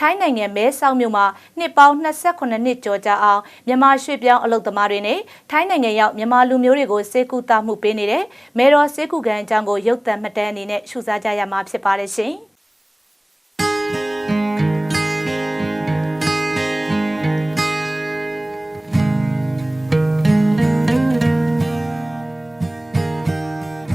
ထိုင်းနိုင်ငံမဲဆောက်မြို့မှာနှစ်ပေါင်း28နှစ်ကျော်ကြာအောင်မြန်မာရွှေ့ပြောင်းအလုပ်သမားတွေနဲ့ထိုင်းနိုင်ငံရောက်မြန်မာလူမျိုးတွေကိုစေကူတာမှုပေးနေတဲ့မဲတော်စေကူကန်အကြောင်းကိုရုပ်သံမှတ်တမ်းအနေနဲ့ရှုစားကြရမှာဖြစ်ပါတယ်ရှင်။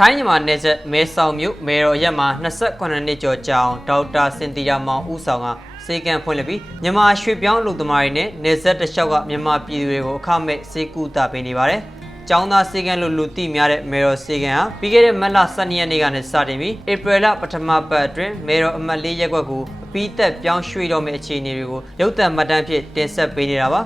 ထိုင်းမြန်မာနယ်စပ်မဲဆောက်မြို့မေတော်ရက်မှာ28နှစ်ကျော်ကြာအောင်ဒေါက်တာစင်တီယာမောင်ဦးဆောင်ကစေကံဖွင့်လှစ်ပြီးမြန်မာရွှေပြောင်းလူသမားတွေနဲ့နယ်စပ်တစ်လျှောက်ကမြန်မာပြည်သူတွေကိုအခမဲ့စေကူတာပေးနေပါတယ်။ကျောင်းသားစေကံလို့လူသိများတဲ့မေတော်စေကံဟာပြီးခဲ့တဲ့မတ်လ12ရက်နေ့ကနေစတင်ပြီးဧပြီလပထမပတ်အတွင်းမေတော်အမတ်လေးရက်ကွက်ကိုအပြီးသက်ပြောင်းရွှေ့တော့မယ့်အခြေအနေတွေကိုရုပ်သံမှတ်တမ်းဖြင့်တင်ဆက်ပေးနေတာပါ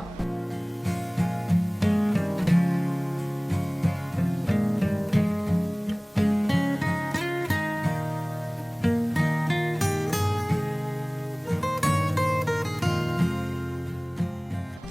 ။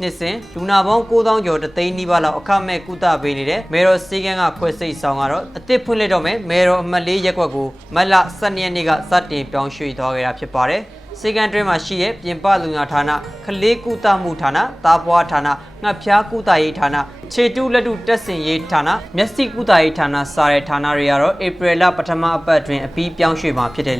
နှစ်စဉ်လူနာပေါင်း9000ကျော်တသိန်းနီးပါးလောက်အခမဲ့ကုသပေးနေတဲ့မေတော်စီကန်းကခွဲစိတ်ဆောင်ကတော့အသစ်ဖွင့်လှစ်တော့မယ်မေတော်အမတ်လေးရက်ကွက်ကိုမတ်လ12ရက်နေ့ကစတင်ပြောင်းရွှေ့သွားခဲ့တာဖြစ်ပါတယ်စီကန်းတွင်းမှာရှိတဲ့ပြင်ပလူနာဌာနခလေးကုသမှုဌာနတာပွားဌာနငှက်ဖျားကုသရေးဌာနခြေတူးလက်တူတက်စင်ရေးဌာနမျက်စိကုသရေးဌာနစတဲ့ဌာနတွေကတော့ဧပြီလပထမအပတ်တွင်အပြီးပြောင်းရွှေ့မှာဖြစ်တယ်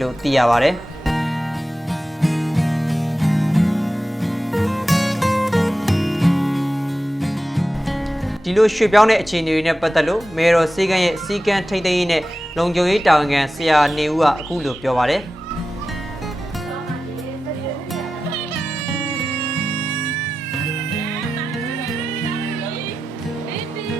လို့သိရပါတယ် ဒီလိုရွှေ့ပြောင်းတဲ့အခြေအနေတွေနဲ့ပတ်သက်လို့မေတော်စီကန်းရဲ့စီကန်းထိမ့်သိမ်းရေးနဲ့လုံခြုံရေးတာဝန်ခံဆရာနေဦးကအခုလိုပြောပါတယ်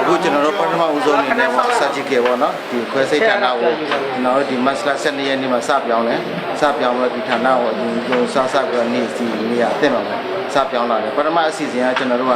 အခုကျွန်တော်တို့ပထမဦးဆုံးအနေနဲ့ပေါ့ surgical ပေါ့နော်ဒီခွဲစိတ်ဌာနကိုကျွန်တော်တို့ဒီ master 12ရက်နေ့မှာစပြောင်းတယ် စပြောင်းတော့ဒီဌာနကိုအရင်ဆုံးစစပြီးတော့နေ့စီနေရအသင့်ပါပဲစပြောင်းလာတယ်ပထမအစီအစဉ်ကကျွန်တော်တို့က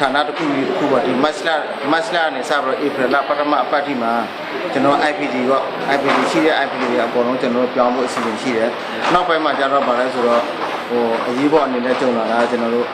ဌာနတစ်ခုပြီးတစ်ခုပေါ့ဒီ master master နဲ့စပြီးတော့ april လပထမအပတ်ထိမှာကျွန်တော် IPD ပေါ့ IPD ရှိတဲ့ IPD တွေအကုန်လုံးကျွန်တော်တို့ပြောင်းဖို့အစီအစဉ်ရှိတယ်နောက်ပိုင်းမှာကျတော့ဗာလဲဆိုတော့ဟိုအရေးပေါ်အနေနဲ့ကြုံလာတာကျွန်တော်တို့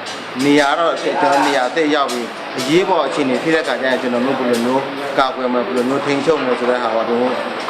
နေရာတော့ကျွန်တော်နေရာအသက်ရောက်ပြီးအရေးပေါ်အခြေအနေဖြစ်တဲ့အခါကျရင်ကျွန်တော်တို့ဘယ်လိုမျိုးကာကွယ်မလဲဘယ်လိုမျိုးထိန်းချုပ်မလဲဆိုတဲ့ဟာပါတော့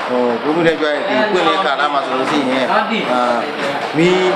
ဟိုဘုရားလည်းပြောရင်ဒီပွင့်လင်းကာလမှာဆိုလို့ရှိရင်အာမီး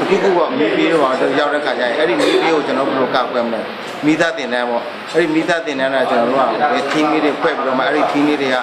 အခုခုကမီးပြီးတော့ရောက်တဲ့ခါကျရင်အဲ့ဒီမီးပြီးကိုကျွန်တော်ဘယ်လိုကာကွယ်မလဲမိသားတင်တန်းပေါ့အဲ့ဒီမိသားတင်တန်းကကျွန်တော်တို့ကဘယ် team လေးတွေဖွဲ့ပြီးတော့မှအဲ့ဒီ team လေးတွေက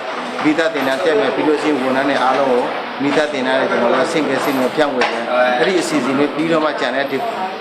မိသားတင်တန်းတက်မယ်ပြီးလို့ရှိရင်ဝန်ထမ်းတွေအားလုံးကိုမိသားတင်တန်းတွေကျွန်တော်တို့ဆင့်ကဲဆင့်ကဲဖြန့်ဝေတယ်အဲ့ဒီအစီအစဉ်လေးပြီးတော့မှကျန်တဲ့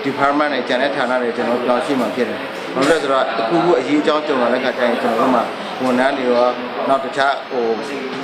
department နဲ့ကျန်တဲ့ဌာနတွေကျွန်တော်ပြောင်းရှိမှဖြစ်တယ်။ဘာလို့လဲဆိုတော့အခုခုအရေးအကြောင်းကြုံလာတဲ့ခါကျရင်ကျွန်တော်တို့မှာဝန်ထမ်းတွေရော နောက်တခြားဟို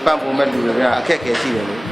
ပံ့ပိုးမဲ့လူတွေကအခက်အခဲရှိတယ်လေ။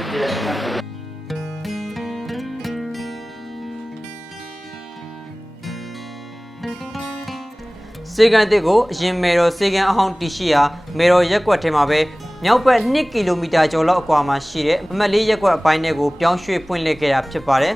စေကန်းတစ်ကိုအရင်မေတော်စေကန်းအဟောင်းတီရှိရာမေတော်ရက်ကွက်ထဲမှာပဲမြောက်ဘက်2ကီလိုမီတာကျော်လောက်အကွာမှာရှိတဲ့အမတ်လေးရက်ကွက်အပိုင်းတွေကိုပြောင်းရွှေ့ဖွင့်လှစ်ခဲ့တာဖြစ်ပါတယ်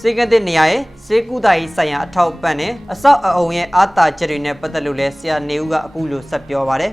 စေကန်းတစ်နေရာရဲ့စေကူတာရေးဆိုင်ရာအထောက်ပံ့နဲ့အဆောက်အအုံရဲ့အားတာချက်တွေနဲ့ပတ်သက်လို့လဲဆရာနေဦးကအခုလိုဆက်ပြောပါတယ်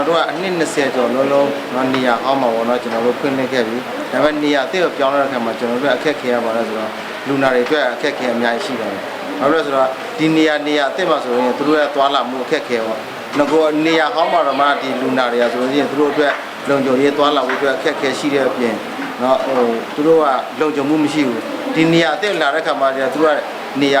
တော်တို့ကအနှစ်20ကျော်လုံးလုံးတော့နေရာဟောင်းမှာပေါ့နော်ကျွန်တော်တို့ဖွင့်လှစ်ခဲ့ပြီဒါပေမဲ့နေရာအသစ်ကိုပြောင်းလာတဲ့အခါမှာကျွန်တော်တို့အခက်ခဲရပါလဲဆိုတော့လူနာတွေအတွက်အခက်ခဲအများကြီးရှိပါတယ်ဘာလို့လဲဆိုတော့ဒီနေရာနေရာအသစ်မှာဆိုရင်သူတို့ရဲ့သွားလာမှုအခက်ခဲပေါ့ငကောနေရာဟောင်းမှာတော့မှဒီလူနာတွေကဆိုရင်သူတို့အတွက်လုံခြုံရေးသွားလာဖို့အတွက်အခက်ခဲရှိတဲ့အပြင်နော်ဟိုသူတို့ကလုံခြုံမှုမရှိဘူးဒီနေရာအသစ်လာတဲ့အခါမှာကျသူတို့ကနေရာ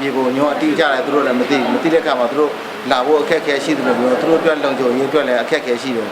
မြေပုံညောအတိအကျလည်းသူတို့လည်းမသိဘူးမသိတဲ့အခါမှာသူတို့ လာဖို့အခက်ခဲရှိတယ်လို့ပြောသူတို့အတွက်လုံခြုံရေးအတွက်လည်းအခက်ခဲရှိတယ်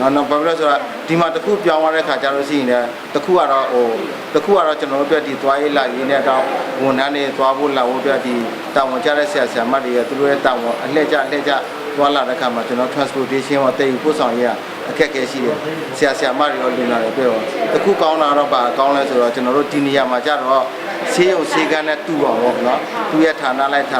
နော်နော်ဘာဖြစ်လဲဆိုတော့ဒီမှာတစ်ခုပြောင်းသွားတဲ့ခါကျတော့ရှိရင်လည်းတစ်ခုကတော့ဟိုတစ်ခုကတော့ကျွန်တော်တို့အတွက်ဒီသွားရေးလာရေးနဲ့အတော့ဝန်ထမ်းတွေသွားဖို့လာဖို့အတွက်ဒီတာဝန်ကျတဲ့ဆရာဆရာမတွေရဲ့သူတို့ရဲ့တာဝန်အလှည့်ကျအလှည့်ကျသွားလာတဲ့ခါမှာကျွန်တော် transportation ဟောတည်ယူပို့ဆောင်ရေးအခက်အခဲရှိတယ်ဆရာဆရာမတွေရောလူနာတွေပြောတစ်ခုကောင်းတာတော့ပါကောင်းလဲဆိုတော့ကျွန်တော်တို့ဒီနေရာမှာကျတော့ ဆေးရုံဆေးကန်းနဲ့တူအောင်ပေါ့နော်သူရဲ့ဌာနလိုက်ဌာ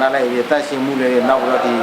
နလိုက်ရေးတတ်ရှင်မှုတွေနောက်ပြီးတော့ဒီ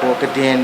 ဟိုကတင်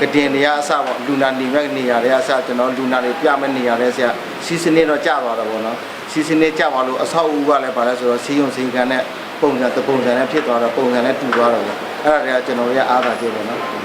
ကတင်နေရအစပေါ့လူနာနေမဲ့နေရာတွေအစကျွန်တော်လူနာတွေပြမဲ့နေရာတွေဆရာစီးစနစ်တော့ကြာသွားတော့ဗောနော်စီစဉ်နေကြပါလို့အဆောက်အဦကလည်းပါလဲဆိုတော့စီယုံစီကန်နဲ့ပုံစံတပုံစံနဲ့ဖြစ်သွားတော့ပုံစံနဲ့တူသွားတော့လေအဲ့ဒါတွေကကျွန်တော်တို့ရဲ့အားသာချက်ပဲနော်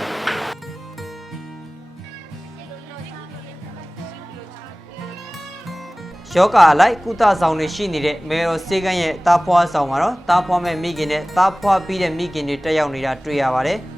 ယောဂအလိုက်ကုသဆောင်တွေရှိနေတဲ့မေရောစေကန်းရဲ့တားဖွားဆောင်မှာတော့တားဖွားမဲ့မိခင်နဲ့တားဖွားပြီးတဲ့မိခင်တွေတက်ရောက်နေတာတွေ့ရပါတယ်။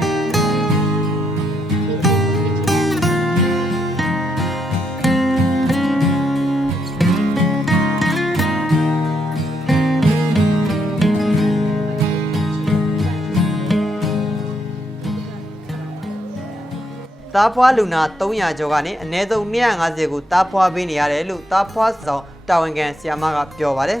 တားဖွားလူနာ300ကျော်ကနေအနည်းဆုံး250ကိုတားဖွားပေးနေရတယ်လို့တားဖွားဆောင်တာဝန်ခံဆီယာမကပြောပါတယ်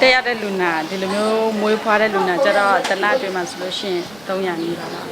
တက်ရတဲ့လူနာဒီလိုမျိုးမွေးဖွားတဲ့လူနာကျတော့တစ်လအတွင်းမှာဆိုလို့ရှိရင်300နီးပါလား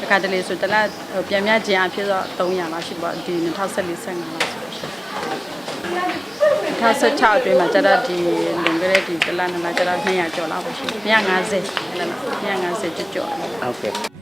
တခါတလေဆိုတစ်လဟိုပြန်မြခြင်းအဖြစ်တော့300လောက်ရှိပါဒီ2014 15လောက်ဆိုလို့ရှိရင် 2016အတွင်းမှာကျတော့ဒီလွန်ခဲ့တဲ့ဒီတစ်လနှစ်လကျတော့200ကျော်လောက်ပဲရှိတယ်250အဲ့လို250ကျော်ကျော်ဟုတ်ကဲ့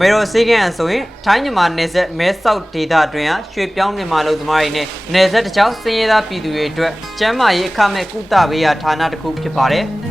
မေရောစေကန်ဆိုရင်ထိုင်းမြန်မာနယ်စပ်မဲဆောက်ဒေသအတွင်းကရွှေပြောင်းမြန်မာလူသမားတွေနဲ့နယ်စပ်တစ်ချောင်းစင်းရဲသားပြည်သူတွေအတွက်ကျန်းမာရေးအခမဲ့ကုသပေးရာဌာနတစ်ခုဖြစ်ပါတယ်။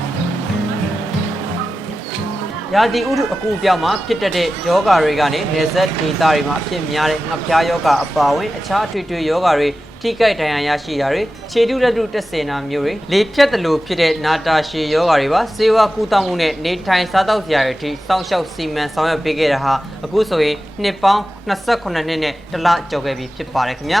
ရာသီဥတုအကူအပြောင်းမှာဖြစ်တတ်တဲ့ယောဂါတွေကနေနေဆက်ဒေတာတွေမှာအဖြစ်များတဲ့ငှက်ဖျားယောဂါအပါအဝင်အခြားအထွေထွေယောဂါတွေထိကြိုက်ဒဏ်ရာရရှိတာတွေခြေတုလက်တုတက်စင်တာမျိုးတွေလေဖြတ်တလို့ဖြစ်တဲ့နာတာရှည်ယောဂါတွေပါစေဝါကူတောင်းမှုနဲ့နေထိုင်စားသောက်စရာတွေအထိစောင့်ရှောက်စီမံဆောင်ရွက်ပေးခဲ့တာဟာအခုဆိုရင်နှစ်ပေါင်း28နှစ်နဲ့တစ်လကျော်ခဲ့ပြီဖြစ်ပါတယ်ခင်ဗျာ